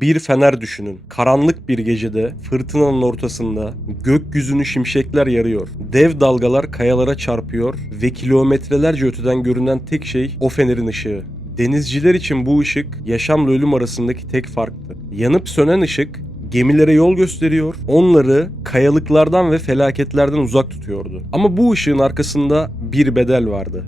Bir fener düşünün. Karanlık bir gecede, fırtınanın ortasında, gökyüzünü şimşekler yarıyor. Dev dalgalar kayalara çarpıyor ve kilometrelerce öteden görünen tek şey o fenerin ışığı. Denizciler için bu ışık yaşamla ölüm arasındaki tek farktı. Yanıp sönen ışık gemilere yol gösteriyor, onları kayalıklardan ve felaketlerden uzak tutuyordu. Ama bu ışığın arkasında bir bedel vardı.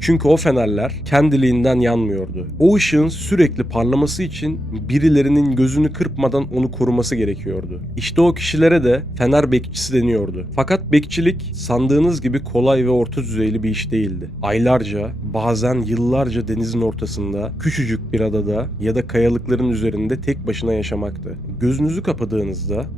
Çünkü o fenerler kendiliğinden yanmıyordu. O ışığın sürekli parlaması için birilerinin gözünü kırpmadan onu koruması gerekiyordu. İşte o kişilere de fener bekçisi deniyordu. Fakat bekçilik sandığınız gibi kolay ve orta düzeyli bir iş değildi. Aylarca, bazen yıllarca denizin ortasında, küçücük bir adada ya da kayalıkların üzerinde tek başına yaşamaktı. Gözünüzü kapadığınızda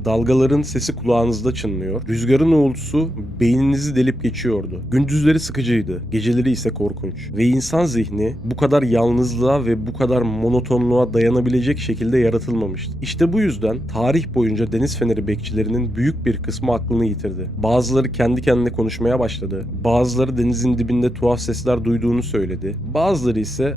dalgaların sesi kulağınızda çınlıyor, rüzgarın uğultusu beyninizi delip geçiyordu. Gündüzleri sıkıcıydı, geceleri ise korkunç. Ve insan zihni bu kadar yalnızlığa ve bu kadar monotonluğa dayanabilecek şekilde yaratılmamıştı. İşte bu yüzden tarih boyunca deniz feneri bekçilerinin büyük bir kısmı aklını yitirdi. Bazıları kendi kendine konuşmaya başladı. Bazıları denizin dibinde tuhaf sesler duyduğunu söyledi. Bazıları ise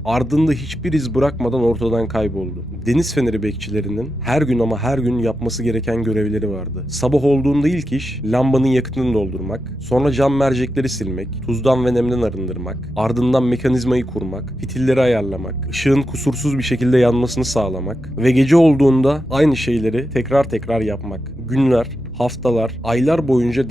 ardında hiçbir iz bırakmadan ortadan kayboldu. Deniz feneri bekçilerinin her gün ama her gün yapması gereken görevleri vardı. Sabah olduğunda ilk iş lambanın yakıtını doldurmak, sonra cam mercekleri silmek, tuzdan ve nemden arındırmak, ardından mekanizmayı kurmak, fitilleri ayarlamak, ışığın kusursuz bir şekilde yanmasını sağlamak ve gece olduğunda aynı şeyleri tekrar tekrar yapmak. Günler, haftalar, aylar boyunca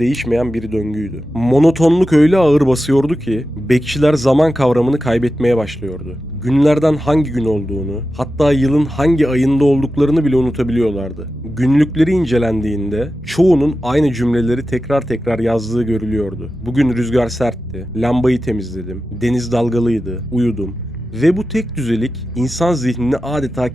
değişmeyen bir döngüydü. Monotonluk öyle ağır basıyordu ki bekçiler zaman kavramını kaybetmeye başlıyordu. Günlerden hangi gün olduğunu, hatta yılın hangi ayında olduklarını bile unutabiliyorlardı. Günlükleri incelendiğinde çoğunun aynı cümleleri tekrar tekrar yazdığı görülüyordu. Bugün rüzgar sertti, lambayı temizledim, deniz dalgalıydı, uyudum. Ve bu tek düzelik insan zihnini adeta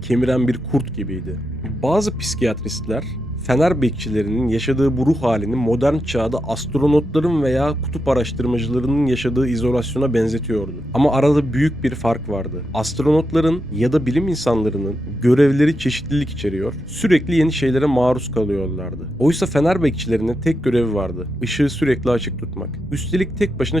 kemiren bir kurt gibiydi. Bazı psikiyatristler Fener bekçilerinin yaşadığı bu ruh halini modern çağda astronotların veya kutup araştırmacılarının yaşadığı izolasyona benzetiyordu. Ama arada büyük bir fark vardı. Astronotların ya da bilim insanlarının görevleri çeşitlilik içeriyor, sürekli yeni şeylere maruz kalıyorlardı. Oysa fener bekçilerinin tek görevi vardı. Işığı sürekli açık tutmak. Üstelik tek başına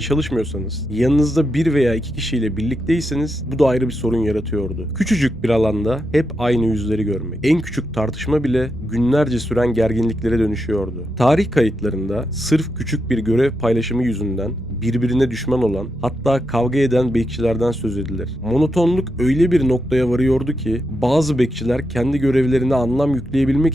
çalışmıyorsanız, yanınızda bir veya iki kişiyle birlikteyseniz bu da ayrı bir sorun yaratıyordu. Küçücük bir alanda hep aynı yüzleri görmek. En küçük tartışma bile günlerce süren gerginliklere dönüşüyordu. Tarih kayıtlarında sırf küçük bir görev paylaşımı yüzünden birbirine düşman olan hatta kavga eden bekçilerden söz edilir. Monotonluk öyle bir noktaya varıyordu ki bazı bekçiler kendi görevlerine anlam yükleyebilmek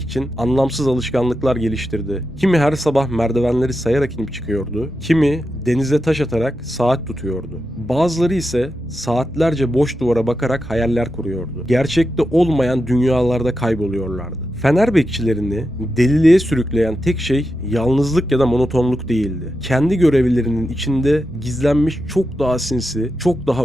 için anlamsız alışkanlıklar geliştirdi. Kimi her sabah merdivenleri sayarak inip çıkıyordu, kimi denize taş atarak saat tutuyordu. Bazıları ise saatlerce boş duvara bakarak hayaller kuruyordu. Gerçekte olmayan dünyalarda kayboluyorlardı. Fener bekçilerini deliliğe sürükleyen tek şey yalnızlık ya da monotonluk değildi. Kendi görevlilerinin içinde gizlenmiş çok daha sinsi, çok daha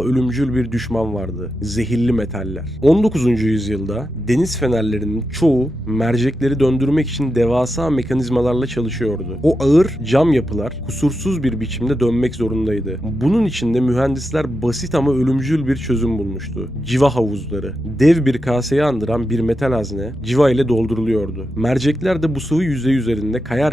ölümcül bir düşman vardı. Zehirli metaller. 19. yüzyılda deniz fenerlerinin çoğu mercekleri döndürmek için devasa mekanizmalarla çalışıyordu. O ağır cam yapılar kusursuz bir biçimde dönmek zorundaydı. Bunun için de mühendisler basit ama ölümcül bir çözüm bulmuştu. Civa havuzları. Dev bir kaseyi andıran bir metal hazne civa ile dolduruluyordu. Mercekler de bu sıvı yüzey üzerinde kayar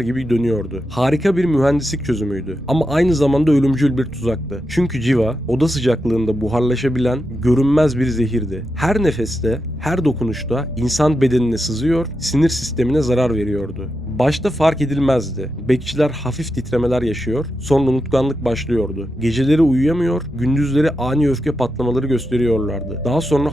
gibi dönüyordu. Harika bir mühendislik çözümüydü. Ama aynı zamanda ölümcül bir tuzaktı. Çünkü civa oda sıcaklığında buharlaşabilen görünmez bir zehirdi. Her nefeste, her dokunuşta insan bedenine sızıyor, sinir sistemine zarar veriyordu. Başta fark edilmezdi. Bekçiler hafif titremeler yaşıyor, sonra unutkanlık başlıyordu. Geceleri uyuyamıyor, gündüzleri ani öfke patlamaları gösteriyorlardı. Daha sonra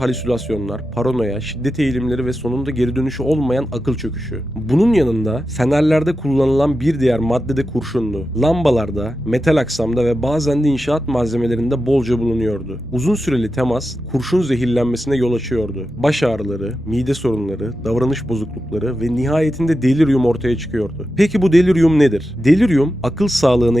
halüsinasyonlar, paranoya, şiddet eğilimleri ve sonunda geri dönüşü olmayan akıl çöküşü. Bunun yanında fenerlerde kullanılan bir diğer madde de kurşunlu. Lambalarda, metal aksamda ve bazen de inşaat malzemelerinde bolca bulunuyordu. Uzun süreli temas kurşun zehirlenmesine yol açıyordu. Baş ağrıları, mide sorunları, davranış bozuklukları ve nihayetinde delirium ortaya çıkıyordu. Peki bu delirium nedir? Delirium akıl sağlığına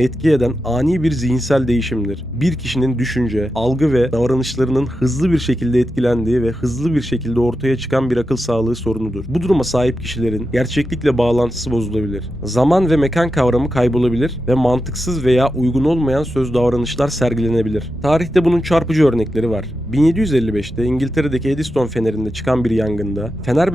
etki eden ani bir zihinsel değişimdir. Bir kişinin düşünce, algı ve davranışlarının hızlı bir şekilde etkilendiği ve hızlı bir şekilde ortaya çıkan bir akıl sağlığı sorunudur. Bu duruma sahip kişilerin gerçeklikle bağlantısı bozulabilir. Zaman ve mekan kavramı kaybolabilir ve mantıksız veya uygun olmayan söz davranışlar sergilenebilir. Tarihte bunun çarpıcı örnekleri var. 1755'te İngiltere'deki Eddystone fenerinde çıkan bir yangında fener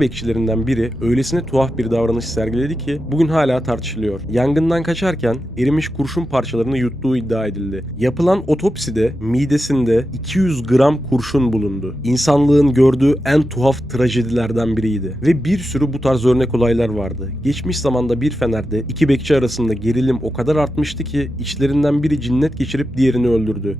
bekçilerinden biri öylesine tuhaf bir davranış sergiledi ki ki bugün hala tartışılıyor. Yangından kaçarken erimiş kurşun parçalarını yuttuğu iddia edildi. Yapılan otopside midesinde 200 gram kurşun bulundu. İnsanlığın gördüğü en tuhaf trajedilerden biriydi. Ve bir sürü bu tarz örnek olaylar vardı. Geçmiş zamanda bir fenerde iki bekçi arasında gerilim o kadar artmıştı ki içlerinden biri cinnet geçirip diğerini öldürdü.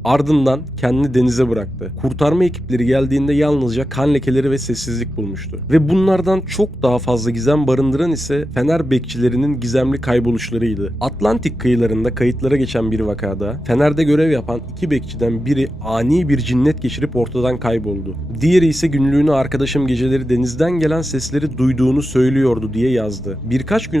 Ardından kendini denize bıraktı. Kurtarma ekipleri geldiğinde yalnızca kan lekeleri ve sessizlik bulmuştu. Ve bunlardan çok daha fazla gizem barındıran ise fener bekçilerinin gizemli kayboluşlarıydı. Atlantik kıyılarında kayıtlara geçen bir vakada Fener'de görev yapan iki bekçiden biri ani bir cinnet geçirip ortadan kayboldu. Diğeri ise günlüğüne arkadaşım geceleri denizden gelen sesleri duyduğunu söylüyordu diye yazdı. Birkaç gün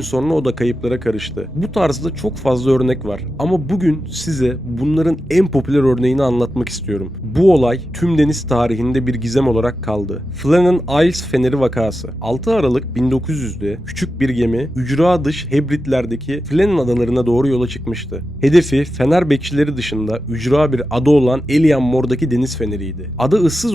sonra o da kayıplara karıştı. Bu tarzda çok fazla örnek var ama bugün size bunların en popüler örneğini anlatmak istiyorum. Bu olay tüm deniz tarihinde bir gizem olarak kaldı. Flannan Isles Feneri vakası. 6 Aralık 1900'de küçük bir gemi ücra dış Hebritlerdeki Flannan adalarına doğru yola çıkmıştı. Hedefi fener bekçileri dışında ücra bir ada olan Elian Mor'daki deniz feneriydi. Adı ıssız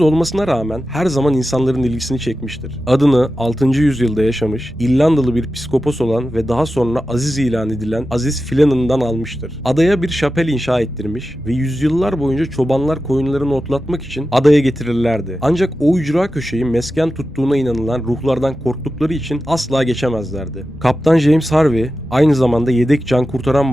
olmasına rağmen her zaman insanların ilgisini çekmiştir. Adını 6. yüzyılda yaşamış, İrlandalı bir psikopos olan ve daha sonra aziz ilan edilen Aziz Flannan'dan almıştır. Adaya bir şapel inşa ettirmiş ve yüzyıllar boyunca çobanlar koyunlarını otlatmak için adaya getirirlerdi. Ancak o ücra köşeyi mesken tuttuğuna inanılan ruhlardan korktukları için asla geçemezlerdi. Kaptan James Harvey aynı zamanda yedek can kurtaran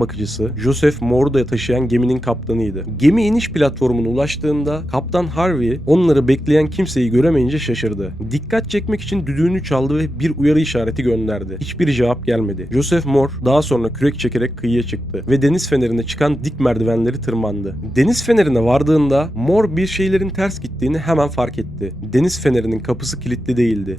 bakıcısı Joseph Moore'u da taşıyan geminin kaptanıydı. Gemi iniş platformuna ulaştığında Kaptan Harvey onları bekleyen kimseyi göremeyince şaşırdı. Dikkat çekmek için düdüğünü çaldı ve bir uyarı işareti gönderdi. Hiçbir cevap gelmedi. Joseph Moore daha sonra kürek çekerek kıyıya çıktı ve deniz fenerine çıkan dik merdivenleri tırmandı. Deniz fenerine vardığında Moore bir şeylerin ters gittiğini hemen fark etti. Deniz fenerinin kapısı kilitli değildi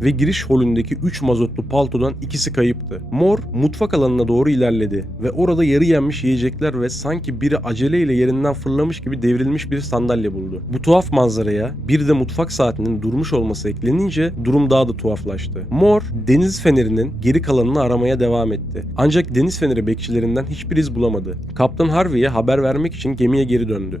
ve giriş holündeki 3 mazotlu paltodan ikisi kayıptı. Moore mutfak alanına doğru ilerledi ve orada yarı yenmiş yiyecekler ve sanki biri aceleyle yerinden fırlamış gibi devrilmiş bir sandalye buldu. Bu tuhaf manzaraya bir de mutfak saatinin durmuş olması eklenince durum daha da tuhaflaştı. Moore deniz fenerinin geri kalanını aramaya devam etti. Ancak deniz feneri bekçilerinden hiçbir iz bulamadı. Kaptan Harvey'e haber vermek için gemiye geri döndü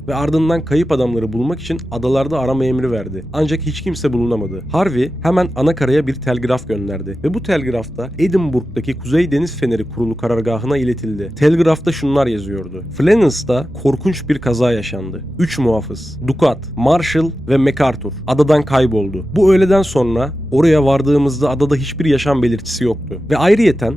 ve ardından kayıp adamları bulmak için adalarda arama emri verdi. Ancak hiç kimse bulunamadı. Harvey hemen ana karaya bir telgraf gönderdi ve bu telgrafta Edinburgh'daki Kuzey Deniz Feneri Kurulu karargahına iletildi. Telgrafta şunlar yazıyordu. Flanans'ta korkunç bir kaza yaşandı. 3 muhafız, Ducat, Marshall ve MacArthur adadan kayboldu. Bu öğleden sonra oraya vardığımızda adada hiçbir yaşam belirtisi yoktu. Ve ayrıyeten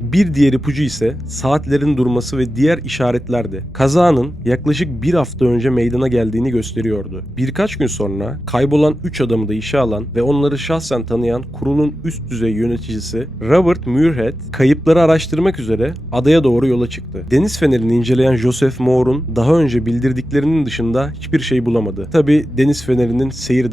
bir diğer ipucu ise saatlerin durması ve diğer işaretlerdi. Kazanın yaklaşık bir hafta önce meydana geldiğini gösteriyordu. Birkaç gün sonra kaybolan 3 adamı da işe alan ve onları şahsen tanıyan kurulun üst düzey yöneticisi Robert Muirhead kayıpları araştırmak üzere adaya doğru yola çıktı. Deniz fenerini inceleyen Joseph Moore'un daha önce bildirdiklerinin dışında hiçbir şey bulamadı. Tabi deniz fenerinin seyir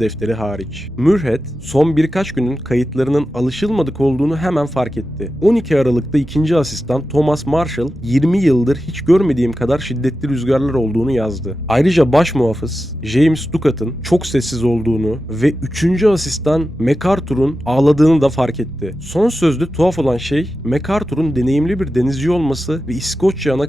defteri hariç. Muirhead son birkaç günün kayıtlarının alışılmadık olduğunu hemen fark etti. 12 Aralık'ta ikinci asistan Thomas Marshall 20 yıldır hiç görmediğim kadar şiddetli rüzgarlar olduğunu yazdı. Ayrıca baş muhafız James Ducat'ın çok sessiz olduğunu ve 3. asistan MacArthur'un ağladığını da fark etti. Son sözde tuhaf olan şey MacArthur'un deneyimli bir denizci olması ve İskoçya ana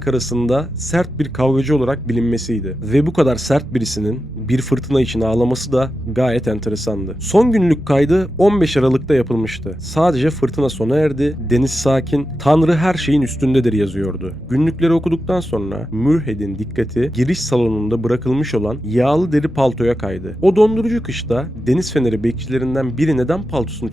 karasında sert bir kavgacı olarak bilinmesiydi. Ve bu kadar sert birisinin bir fırtına için ağlaması da gayet enteresandı. Son günlük kaydı 15 Aralık'ta yapılmıştı. Sadece fırtına sona erdi, deniz sakin, Tanrı her şeyin üstündedir yazıyordu. Günlükleri okuduktan sonra Mürhead'in dikkati giriş salonunda bırakılmış olan yağlı deri paltoya kaydı. O dondurucu kışta deniz feneri bekçilerinden biri neden paltosunu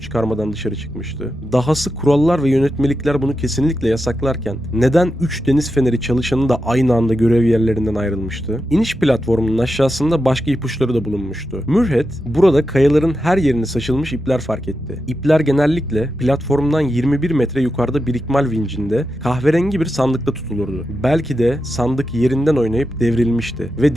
çıkarmadan dışarı çıkmıştı? Dahası kurallar ve yönetmelikler bunu kesinlikle yasaklarken neden 3 deniz feneri çalışanı da aynı anda görev yerlerinden ayrılmıştı? İniş platformunun aşağısında başka ipuçları da bulunmuştu. Mürhead burada kayaların her yerini saçılmış ipler fark etti. İpler genellikle platformdan 21 metre yukarıda bir ikmal vincinde kahverengi bir sandıkta tutulurdu. Belki de sandık yerinden oynayıp devrilmişti ve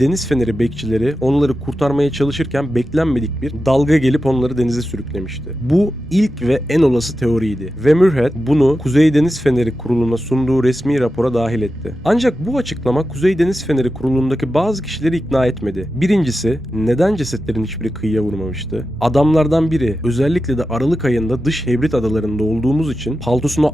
deniz feneri bekçileri onları kurtarmaya çalışırken beklenmedik bir dalga gelip onları denize sürüklemişti. Bu ilk ve en olası teoriydi ve Mürhead bunu Kuzey Deniz Feneri Kurulu'na sunduğu resmi rapora dahil etti. Ancak bu açıklama Kuzey Deniz Feneri Kurulu'ndaki bazı kişileri ikna etmedi. Birincisi neden cesetlerin hiçbiri kıyıya vurmamıştı? Adamlardan biri özellikle de Aralık ayında dış Hebrit adalarında olduğumuz için paltosunu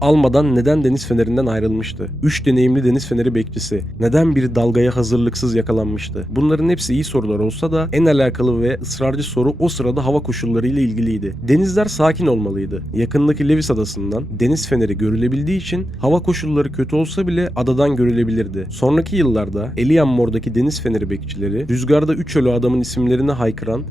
almadan neden deniz fenerinden ayrılmıştı? 3 deneyimli deniz feneri bekçisi neden bir dalgaya hazırlıksız yakalanmıştı? Bunların hepsi iyi sorular olsa da en alakalı ve ısrarcı soru o sırada hava koşulları ile ilgiliydi. Denizler sakin olmalıydı. Yakındaki Levis adasından deniz feneri görülebilir olabildiği için hava koşulları kötü olsa bile adadan görülebilirdi. Sonraki yıllarda Elianmor'daki deniz feneri bekçileri rüzgarda üç ölü adamın isimlerini haykıran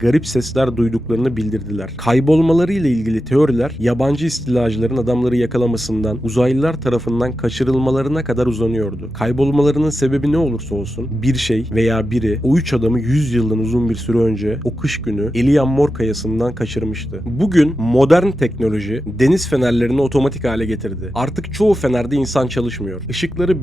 garip sesler duyduklarını bildirdiler. Kaybolmaları ile ilgili teoriler yabancı istilacıların adamları yakalamasından uzaylılar tarafından kaçırılmalarına kadar uzanıyordu. Kaybolmalarının sebebi ne olursa olsun bir şey veya biri o üç adamı 100 yıldan uzun bir süre önce o kış günü Elianmor kayasından kaçırmıştı. Bugün modern teknoloji deniz fenerlerini otomatik hale getirdi. Artık çoğu fenerde insan çalışmıyor. Işıkları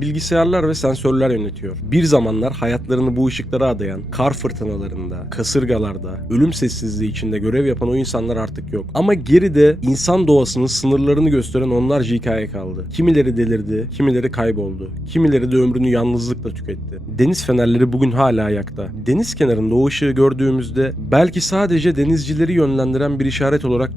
bilgisayarlar ve sensörler yönetiyor. Bir zamanlar hayatlarını bu ışıklara adayan, kar fırtınalarında, kasırgalarda, ölüm sessizliği içinde görev yapan o insanlar artık yok. Ama geride insan doğasının sınırlarını gösteren onlarca hikaye kaldı. Kimileri delirdi, kimileri kayboldu, kimileri de ömrünü yalnızlıkla tüketti. Deniz fenerleri bugün hala ayakta. Deniz kenarında o ışığı gördüğümüzde belki sadece denizcileri yönlendiren bir işaret olarak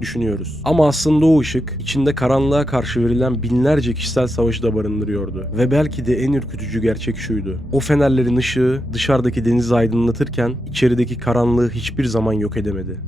düşünüyoruz. Ama aslında o ışık içinde karanlığa karşı verilen binlerce kişisel savaşı da barındırıyordu. Ve belki de en ürkütücü gerçek şuydu. O fenerlerin ışığı dışarıdaki denizi aydınlatırken içerideki karanlığı hiçbir zaman yok edemedi.